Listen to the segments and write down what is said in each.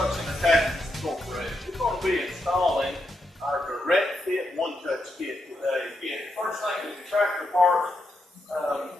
Construction Attachments Incorporated. We're going to be installing our direct fit one-touch kit today. Again, first thing is the tractor parts, um,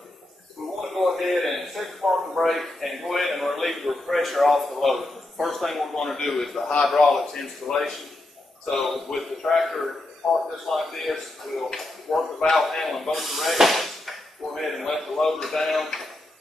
we want to go ahead and set the parking brake and go ahead and relieve the pressure off the loader. First thing we're going to do is the hydraulics installation. So with the tractor parked just like this, we'll work the valve handle in both directions. Go ahead and let the loader down.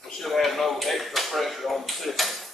We should have no extra pressure on the system.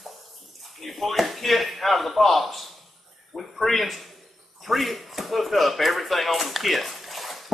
You pull your kit out of the box, we pre pre hook up everything on the kit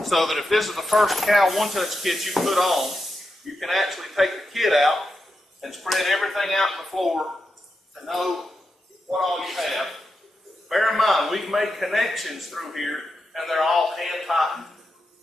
so that if this is the first CAL One Touch kit you put on, you can actually take the kit out and spread everything out on the floor to know what all you have. Bear in mind, we've made connections through here and they're all hand tightened.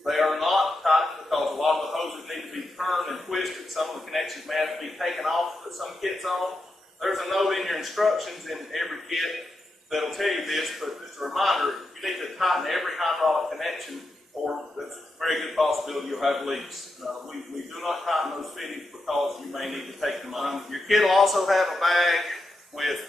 They are not tightened because a lot of the hoses need to be turned and twisted. Some of the connections may have to be taken off to put some kits on. There's a note in your instructions in every kit that'll tell you this, but just a reminder, you need to tighten every hydraulic connection or there's a very good possibility you'll have leaks. Uh, we, we do not tighten those fittings because you may need to take them on. Your kit will also have a bag with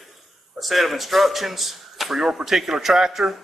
a set of instructions for your particular tractor,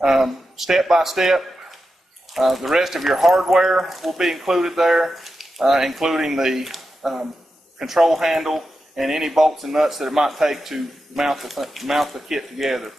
um, step by step. Uh, the rest of your hardware will be included there, uh, including the um, control handle and any bolts and nuts that it might take to mount the, mount the kit together.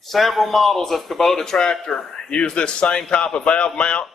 Several models of Kubota tractor use this same type of valve mount,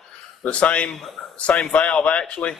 the same same valve actually.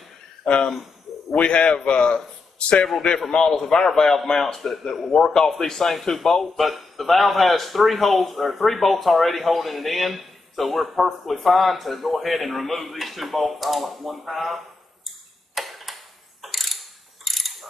Um, we have uh, several different models of our valve mounts that, that will work off these same two bolts, but the valve has three holes or three bolts already holding it in, so we're perfectly fine to go ahead and remove these two bolts all at one time.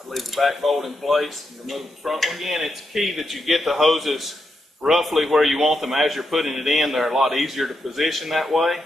Leave the back bolt in place and remove the front one. Again, it's key that you get the hoses roughly where you want them as you're putting it in. They're a lot easier to position that way.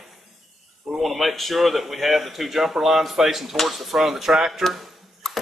We want to make sure that we have the two jumper lines facing towards the front of the tractor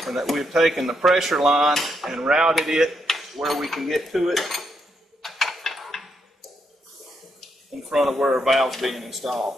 and that we've taken the pressure line and routed it where we can get to it in front of where our valve's being installed.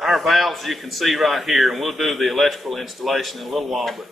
Our valves you can see right here, and we'll do the electrical installation in a little while, but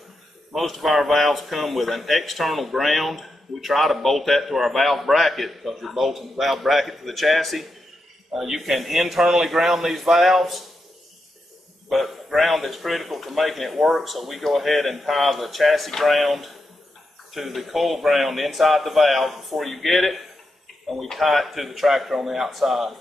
most of our valves come with an external ground. We try to bolt that to our valve bracket because you're bolting the valve bracket to the chassis. Uh, you can internally ground these valves, but ground is critical to making it work, so we go ahead and tie the chassis ground to the coil ground inside the valve before you get it, and we tie it to the tractor on the outside.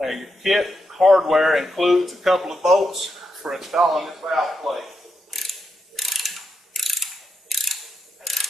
Now your kit hardware includes a couple of bolts for installing this valve plate.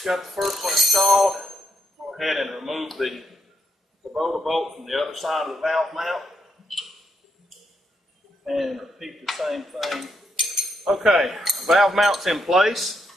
Got the first one installed. Go ahead and remove the Kubota bolt from the other side of the valve mount. And repeat the same thing. Okay, valve mount's in place.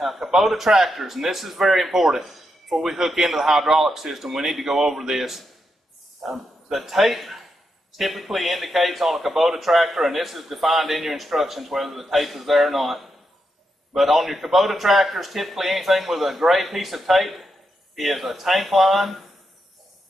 Now, Kubota tractors, and this is very important. Before we hook into the hydraulic system, we need to go over this. Um, the tape typically indicates on a Kubota tractor, and this is defined in your instructions whether the tape is there or not. But on your Kubota tractors, typically anything with a gray piece of tape is a tank line.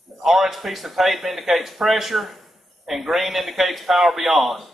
An orange piece of tape indicates pressure, and green indicates power beyond.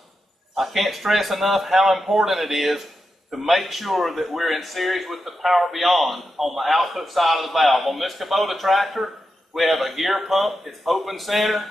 I can't stress enough how important it is to make sure that we're in series with the power beyond on the output side of the valve. On this Kubota tractor, we have a gear pump. It's open center.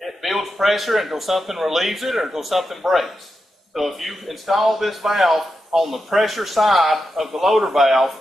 It builds pressure until something relieves it or until something breaks. So if you install this valve on the pressure side of the loader valve,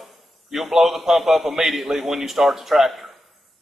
you'll blow the pump up immediately when you start the tractor.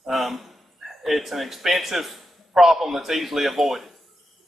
Um, it's an expensive problem that's easily avoided.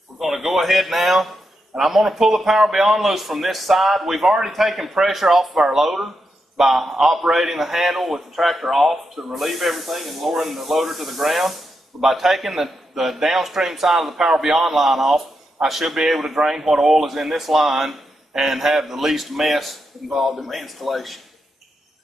We're going to go ahead now, and I'm going to pull the power beyond loose from this side. We've already taken pressure off of our loader by operating the handle with the tractor off to relieve everything and lowering the loader to the ground. But by taking the, the downstream side of the power beyond line off, I should be able to drain what oil is in this line and have the least mess involved in the installation.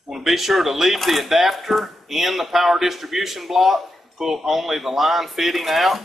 Want to be sure to leave the adapter in the power distribution block. Pull only the line fitting out.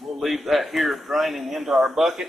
We'll leave that here draining into our bucket.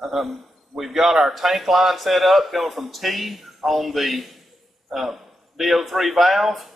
Um, we've got our tank line set up going from T on the uh, DO3 valve.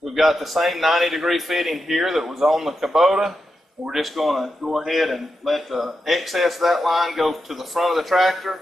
We've got the same 90 degree fitting here that was on the Kubota. We're just going to go ahead and let the excess of that line go to the front of the tractor.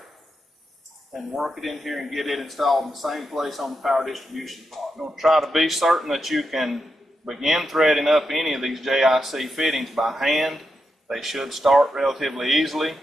and work it in here and get it installed in the same place on the power distribution block. You're going to try to be certain that you can begin threading up any of these JIC fittings by hand. They should start relatively easily.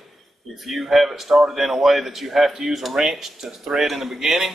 If you have it started in a way that you have to use a wrench to thread in the beginning,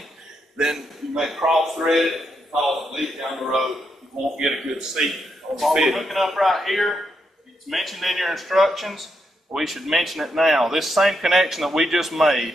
then you may cross thread it and cause a leak down the road. You won't get a good seat on the fitting. Looking up right here, it's mentioned in your instructions. We should mention it now. This same connection that we just made,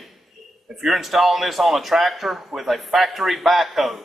if you're installing this on a tractor with a factory backhoe,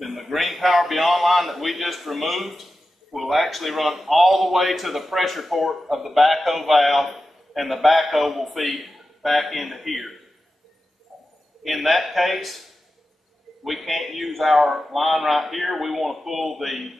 then the green power beyond line that we just removed will actually run all the way to the pressure port of the backhoe valve and the backhoe will feed back into here. In that case, we can't use our line right here. We want to pull the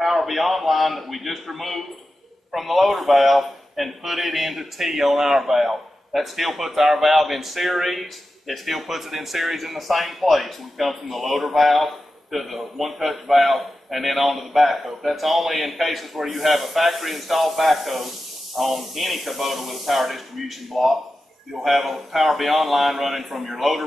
power beyond line that we just removed from the loader valve and put it into T on our valve. That still puts our valve in series. It still puts it in series in the same place. We come from the loader valve to the one-touch valve and then onto the backhoe. That's only in cases where you have a factory installed backhoe on any Kubota with a power distribution block. You'll have a power beyond line running from your loader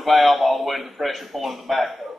valve all the way to the pressure point of the backhoe.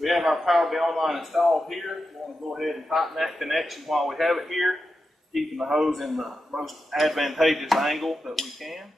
We have our power beyond line installed here. We want to go ahead and tighten that connection while we have it here, keeping the hose in the most advantageous angle that we can.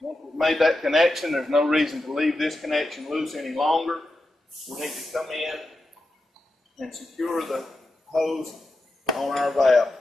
Once we've made that connection, there's no reason to leave this connection loose any longer. We need to come in and secure the hose on our valve.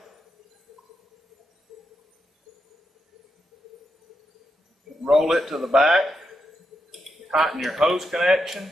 Roll it to the back, tighten your hose connection,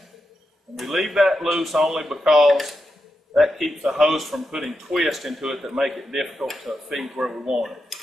we leave that loose only because that keeps the hose from putting twist into it that make it difficult to feed where we want it.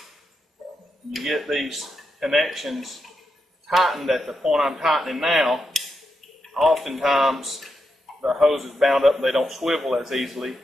You get these connections tightened at the point I'm tightening now, oftentimes the hose is bound up and they don't swivel as easily,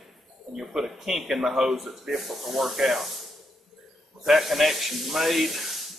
and you'll put a kink in the hose that's difficult to work out. With that connection made,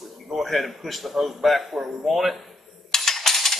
we can go ahead and push the hose back where we want it.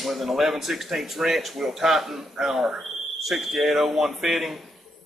With an 11 16 wrench, we'll tighten our 6801 fitting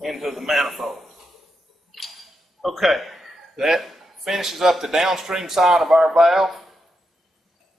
into the manifold. Okay, that finishes up the downstream side of our valve.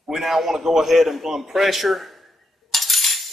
We now want to go ahead and plumb pressure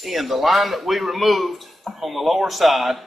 in the line that we removed on the lower side.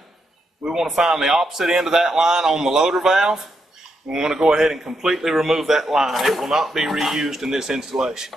We want to find the opposite end of that line on the loader valve. We want to go ahead and completely remove that line. It will not be reused in this installation.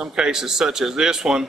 Some cases, such as this one,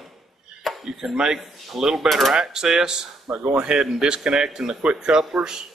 you can make a little better access by going ahead and disconnecting the quick couplers.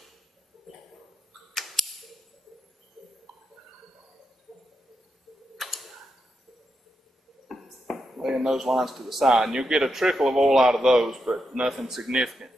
Laying those lines to the side. And you'll get a trickle of oil out of those, but nothing significant.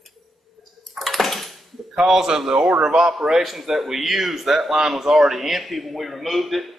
Because of the order of operations that we used, that line was already empty when we removed it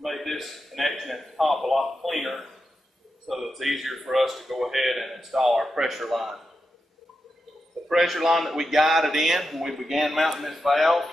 made this connection at the top a lot cleaner so that it's easier for us to go ahead and install our pressure line. The pressure line that we guided in when we began mounting this valve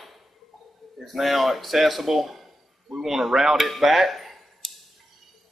is now accessible. We want to route it back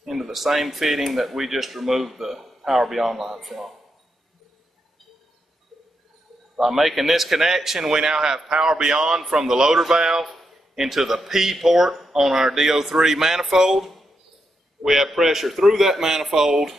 into the same fitting that we just removed the Power Beyond line from. By making this connection, we now have Power Beyond from the loader valve into the P port on our DO3 manifold. We have pressure through that manifold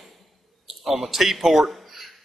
on the T port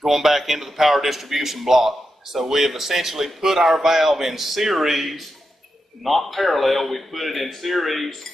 going back into the power distribution block. So we have essentially put our valve in series, not parallel, we put it in series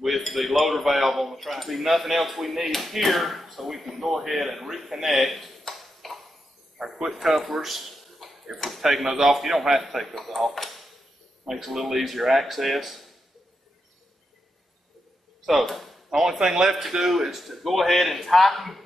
with the loader valve on the track. There's nothing else we need here, so we can go ahead and reconnect our quick couplers. If we've taken those off, you don't have to take those off. Makes a little easier access. So, the only thing left to do is to go ahead and tighten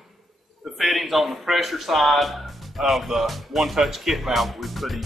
the fittings on the pressure side of the one-touch kit valve we put in.